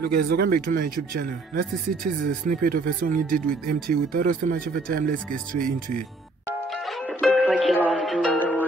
Look guys, welcome back to my YouTube channel. Nasty Cities is a snippet of a song he did with Emtee. Without wasting much of a time, let's get straight into it.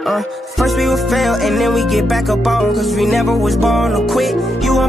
Uh, first we would fail and then we get back up on Cause we never was born to quit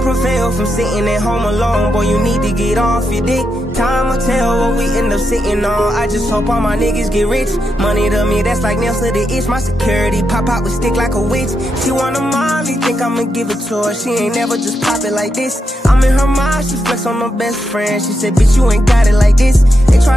Won't prevail from sitting at home alone. Boy, you need to get off your dick. Time will tell what we end up sitting on. I just hope all my niggas get rich. Money to me, that's like nails to the itch. My security pop out with stick like a witch. She want a molly, think I'ma give it to her. She ain't never just pop it like this. I'm in her mind, she flex on my best friend. She said, bitch, you ain't got it like this. They try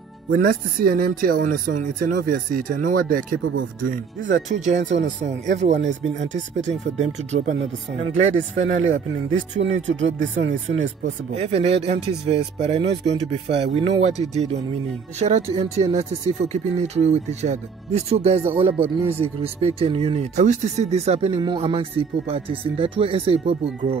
When Nasty C and Emtee are on a song, it's an obvious hit and know what they're capable of doing. These are two giants on a song. Everyone has been anticipating for them to drop another song. I'm glad it's finally happening. These two need to drop this song as soon as possible. I haven't heard Emtee's verse, but I know it's going to be fire. We know what he did on winning. Shout out to Emtee and Nasty C for keeping it real with each other. These two guys are all about music, respect and unity. I wish to see this happening more amongst hip hop artists. In that way, SA hip hop will grow.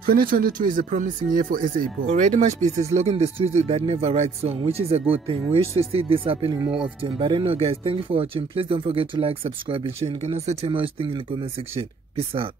2022 is a promising year for SA hip hop. Already much beats is looking the studio that never writes song, which is a good thing. We wish to see this happening more often. But anyway guys, thank you for watching. Please don't forget to like, subscribe and share. And you can also tell me what you think in the comment section. Peace out.